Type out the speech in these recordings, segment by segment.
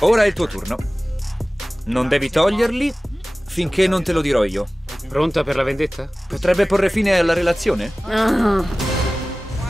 Ora è il tuo turno. Non devi toglierli finché non te lo dirò io. Pronta per la vendetta? Potrebbe porre fine alla relazione? Ah.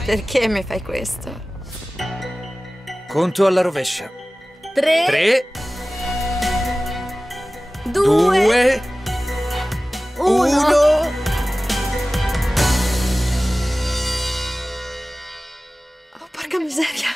Perché mi fai questo? Conto alla rovescia. Tre, Tre, due, due, uno. uno. Oh, porca miseria.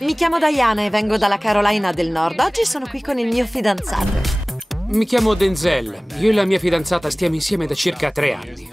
Mi chiamo Diana e vengo dalla Carolina del Nord. Oggi sono qui con il mio fidanzato. Mi chiamo Denzel. Io e la mia fidanzata stiamo insieme da circa tre anni.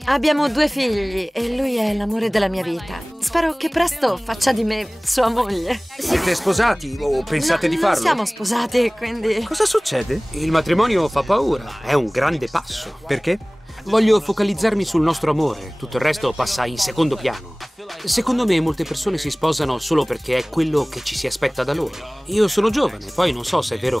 Abbiamo due figli e lui è l'amore della mia vita. Spero che presto faccia di me sua moglie. Siete sposati o pensate No, di farlo? Non siamo sposati, quindi... Cosa succede? Il matrimonio fa paura, è un grande passo. Perché? Voglio focalizzarmi sul nostro amore, tutto il resto passa in secondo piano. Secondo me molte persone si sposano solo perché è quello che ci si aspetta da loro. Io sono giovane, poi non so se è vero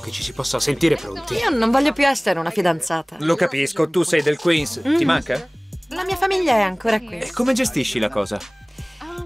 che ci si possa sentire pronti. Io non voglio più essere una fidanzata. Lo capisco, tu sei del Queens. Ti manca? La mia famiglia è ancora qui. E come gestisci la cosa?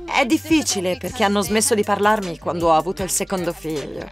È difficile perché hanno smesso di parlarmi quando ho avuto il secondo figlio.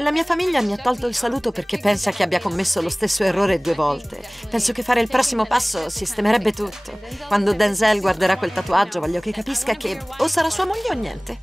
La mia famiglia mi ha tolto il saluto perché pensa che abbia commesso lo stesso errore due volte. Penso che fare il prossimo passo sistemerebbe tutto. Quando Denzel guarderà quel tatuaggio voglio che capisca che o sarà sua moglie o niente.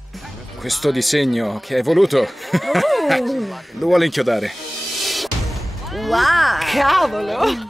Questo disegno che hai voluto lo vuole inchiodare. Wow! Cavolo!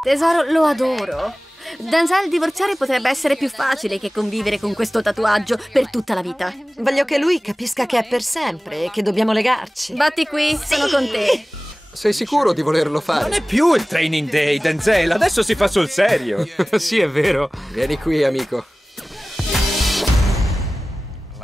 Tesoro, lo adoro. Denzel divorziare potrebbe essere più facile che convivere con questo tatuaggio per tutta la vita. Voglio che lui capisca che è per sempre e che dobbiamo legarci. Batti qui, sono con te. Sei sicuro di volerlo Non fare? è più il training day, Denzel. Adesso si fa sul serio. sì, è vero. Vieni qui, amico.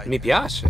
Mi piace.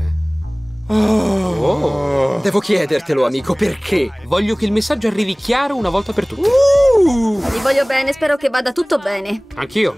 Oh. Devo chiedertelo, amico, perché? Voglio che il messaggio arrivi chiaro una volta per tutte. Ti voglio bene, spero che vada tutto bene. Anch'io.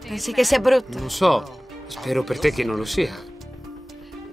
Pensi che sia brutto? Non so. Spero per te che non lo sia.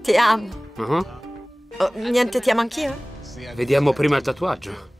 Ti amo. Uh-huh. Oh, niente, ti amo anch'io? Vediamo prima il tatuaggio.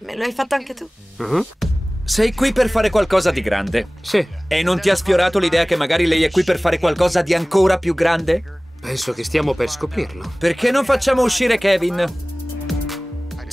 Me lo hai fatto anche tu? Uh-huh. Sei qui per fare qualcosa di grande. Sì, E non ti ha sfiorato l'idea che magari lei è qui per fare qualcosa di ancora più grande? penso che stiamo per scoprirlo. Perché non facciamo uscire Kevin?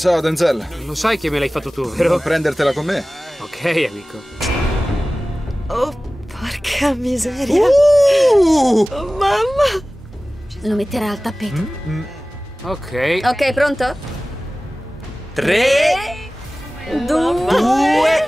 Ciao Denzel, Lo sai che me l'hai fatto tu, non vero? prendertela con me? Ok, amico. Oh, porca miseria. Uh! Oh, mamma. Lo metterà al tappeto. Ok. Ok, pronto? Tre, Due. due,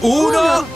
uno.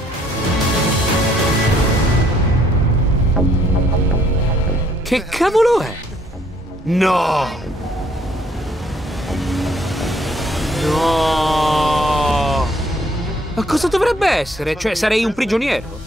Che cavolo è? No! No! Ma cosa dovrebbe essere? Cioè, sarei un prigioniero.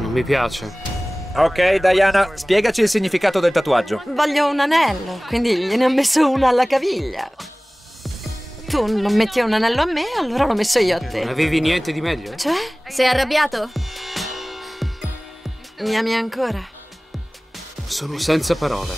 Non mi piace. Ok, Diana, spiegaci il significato del tatuaggio. Voglio un anello, quindi gliene ho messo uno alla caviglia. Tu non metti un anello a me, allora l'ho messo io a Non te. avevi niente di meglio? Cioè, Sei arrabbiato? mi ami ancora? Sono senza parole.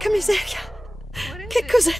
Porca miseria. Che cos'è?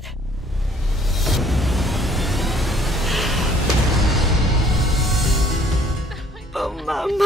Oh, mamma.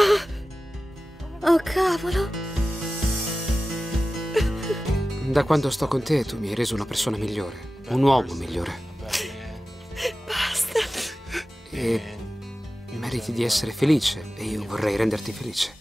Oh, cavolo. Da quando sto con te, tu mi hai reso una persona migliore. Un uomo migliore. Basta. E meriti di essere felice. E io vorrei renderti felice.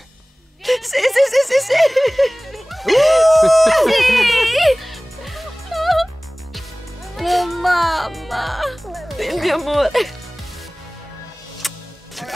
Sì, sì, sì, sì, sì.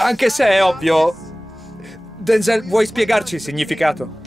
Anche se è ovvio. Denzel, vuoi spiegarci il significato?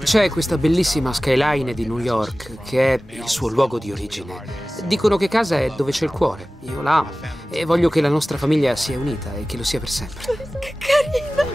C'è questa bellissima skyline di New York che è il suo luogo di origine. Dicono che casa è dove c'è il cuore. Io la amo e voglio che la nostra famiglia sia unita e che lo sia per sempre. Che carino.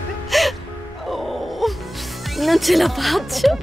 Oh. Non ce la faccio.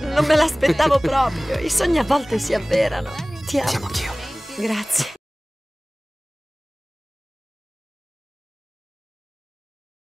Non me l'aspettavo proprio. I sogni a volte si avverano. Ti Ti amo. amo anch'io. Grazie.